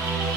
Bye.